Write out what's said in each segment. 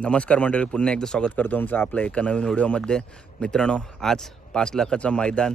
नमस्कार मंडळी पुन्हा एकदा स्वागत करतो तुमचं आपल्या एका नवीन व्हिडिओमध्ये. मित्रांनो आज पाच लाखाचं मैदान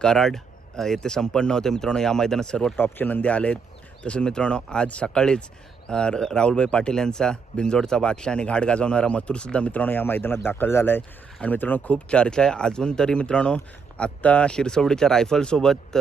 कराड येथे संपन्न होते. मित्रांनो या मैदानात सर्व टॉपचे नंदी आले आहेत तसेच मित्रांनो आज सकाळीच राहुलभाई पाटील यांचा भिंजोडचा बादशाह आणि घाट गाजवणारा मथुरसुद्धा मित्रांनो या मैदानात दाखल झाला आहे आणि मित्रांनो खूप चर्चा आहे. अजून तरी मित्रांनो आत्ता शिरसवडीच्या रायफलसोबत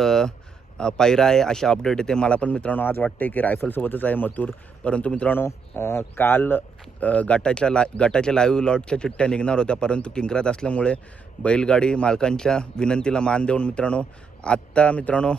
पायरा आहे अशी अपडेट येते. मला पण मित्रांनो आज वाटते की रायफलसोबतच आहे मथुर. परंतु मित्रांनो काल गटाच्या ला गटाच्या लाईव्ह लॉटच्या चिठ्ठ्या निघणार होत्या. परंतु किंकरात असल्यामुळे बैलगाडी मालकांच्या विनंतीला मान देऊन मित्रांनो आत्ता मित्रांनो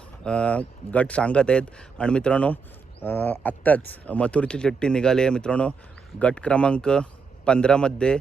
गट सांगत आहेत. आणि मित्रांनो आत्ताच मथुरची चिठ्ठी निघाली आहे मित्रांनो. गट क्रमांक पंधरामध्ये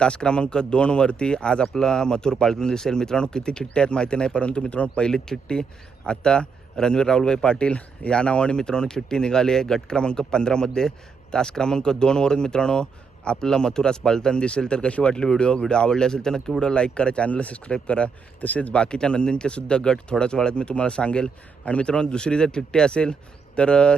तास क्रमांक दोनवरती आज आपला मथुर पालटून दिसेल. मित्रांनो किती चिठ्ठ्या आहेत माहिती नाही परंतु मित्रांनो पहिलीच चिठ्ठी आता रणवीर राहुलभाई पाटील या नावाने मित्रांनो चिठ्ठी निघाली आहे. गट क्रमांक पंधरामध्ये तास क्रमांक दोनवरून मित्रांनो आपला मथुराज पालताना दिसेल. तर कशी वाटली व्हिडिओ? व्हिडिओ आवडली असेल तर नक्की व्हिडिओ लाईक करा चॅनलला सबस्क्राईब करा. तसेच बाकीच्या नंदींचे सुद्धा गट थोड्याच वेळात मी तुम्हाला सांगेल. आणि मित्रांनो दुसरी जर चिठ्ठी असेल तर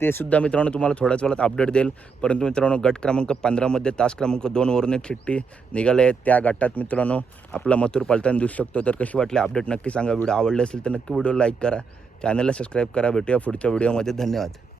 ते सुद्धा मित्रांनो तुम्हाला थोड्याच वेळात अपडेट देईल. परंतु मित्रांनो गट क्रमांक पंधरामध्ये तास क्रमांक दोनवरून एक चिठ्ठी निघाली आहे. त्या गटात मित्रांनो आपला मथुर पालताना दिसू शकतो. तर कशी वाटली अपडेट नक्की सांगा. व्हिडिओ आवडले असेल तर नक्की व्हिडिओ लाईक करा. चॅनलला सबस्क्राईब करा. भेटूया पुढच्या व्हिडिओमध्ये धन्यवाद.